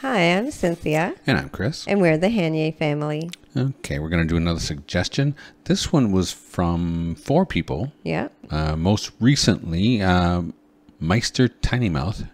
Hi, I'm Cynthia, And I'm Chris. and we're the Hanier family. Okay, we're going to do another suggestion. This one was from four people. Yeah. Uh, most recently, um, Meister Tinymouth.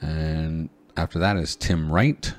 And after that is Tim Wright,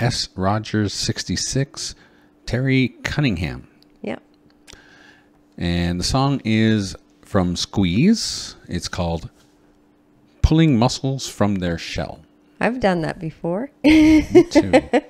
S. Rogers 66, Terry Cunningham. And the song is from Squeeze. It's called Pulling Mussels from Their Shell. I've done that before. Too.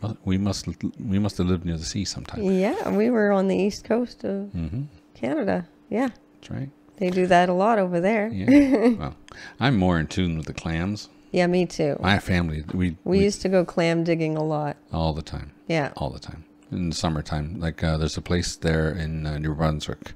Well, we must we must have lived near the sea sometime. yeah, we were on the east coast of Mm-hmm. Canada. Yeah. That's right. They do that a lot over there. Yeah. well, I'm more in tune with the clams. Yeah, me too. My family, we We used to go clam digging a lot. all the time, Yeah. all the time in the summertime. Like uh, there's a place there in uh, New Brunswick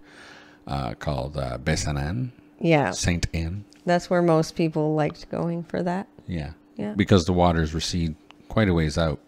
uh, called uh, Bessanan, Yeah. Saint Anne. That's where most people liked going for that. Yeah. Yeah. Because the waters recede quite a ways out,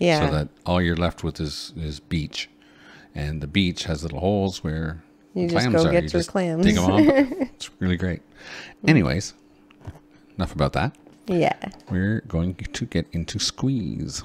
Yeah. so that all you're left with is is beach, and the beach has little holes where You just clams go are. get you your just clams. Dig them off. it's really great. Anyways, enough about that. yeah. We're going to get into squeeze.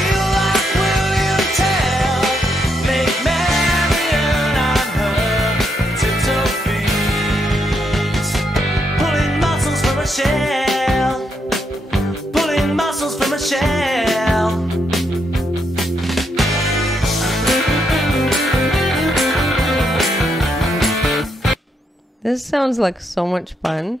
This sounds like so much fun,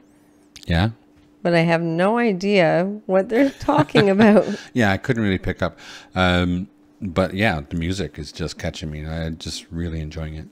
Yeah. but I have no idea what they're talking about. Yeah, I couldn't really pick up. Um, but yeah, the music is just catching me. I'm just really enjoying it.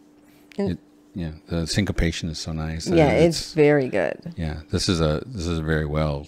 it yeah, the syncopation is so nice. Uh, yeah, it's very good. yeah. This is a this is a very well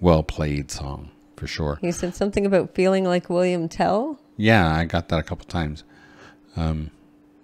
well played song for sure. You said something about feeling like William Tell. Yeah, I got that a couple times. Um,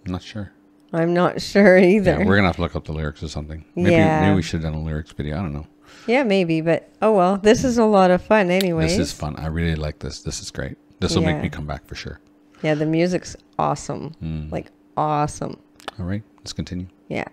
I'm not sure. I'm not sure either. Yeah, we're gonna have to look up the lyrics or something. Maybe Yeah. maybe we should have done a lyrics video. I don't know. Yeah, maybe, but oh well. This is a lot of fun, anyway. This is fun. I really like this. This is great. This will Yeah. make me come back for sure. Yeah, the music's awesome. Mm. Like awesome. All right, let's continue. Yeah.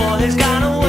boy has gone away.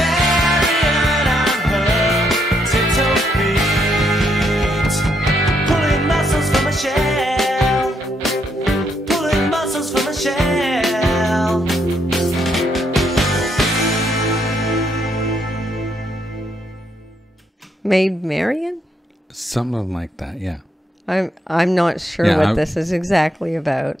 Maid Marian? Something like that. Yeah. I'm I'm not sure Yeah, what I- this is exactly about.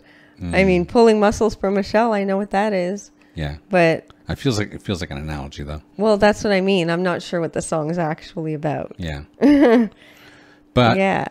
I mean, pulling mussels from a shell, I know what that is. Yeah. But it feels like it feels like an analogy though. well, that's what I mean. I'm not sure what the song is actually about. Yeah. but yeah.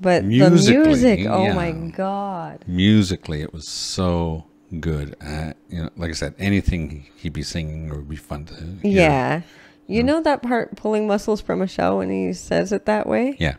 But the music, oh my god. musically, it was so good. Uh, you know, like I said, anything he'd be singing would be fun to. hear. Yeah. You know that part pulling mussels from a shell when he says it that way? Yeah.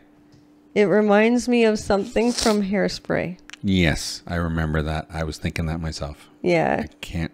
It reminds me of something from Hairspray. Yes, I remember that. I was thinking that myself. Yeah. I can't.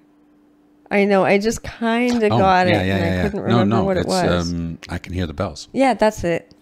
I know. I just kind of Oh, got yeah, it yeah, and yeah, I yeah. couldn't no, remember no, what it was. Um, I can hear the bells. yeah, that's it.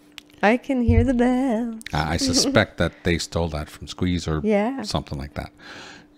I can hear the bell. I I suspect that they stole that from Squeeze or Yeah. something like that.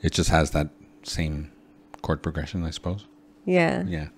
It just has that same chord progression, I suppose. Yeah. Yeah.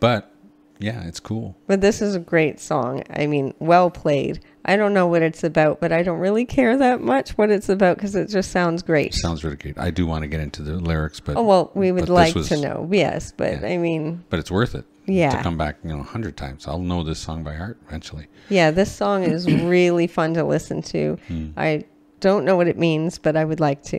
But yeah, it's cool. But this is a great song. I mean, well played. I don't know what it's about, but I don't really care that much what it's about because it just sounds great. Sounds really great. I do want to get into the lyrics, but Oh, well, we would like was- to know. Yes, but Yeah. I mean, But it's worth it. Yeah. To come back, you know, a hundred times. I'll know this song by heart eventually. yeah, this song is really fun to listen to. Hmm. I don't know what it means, but I would like to.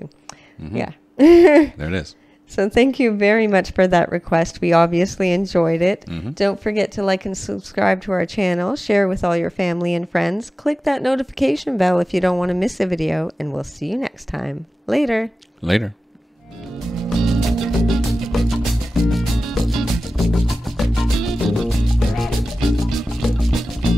Mm-hmm. Yeah. There it is. So thank you very much for that request. We obviously enjoyed it. Mm-hmm. Don't forget to like and subscribe to our channel, share with all your family and friends. Click that notification bell if you don't want to miss a video, and we'll see you next time. Later. Later.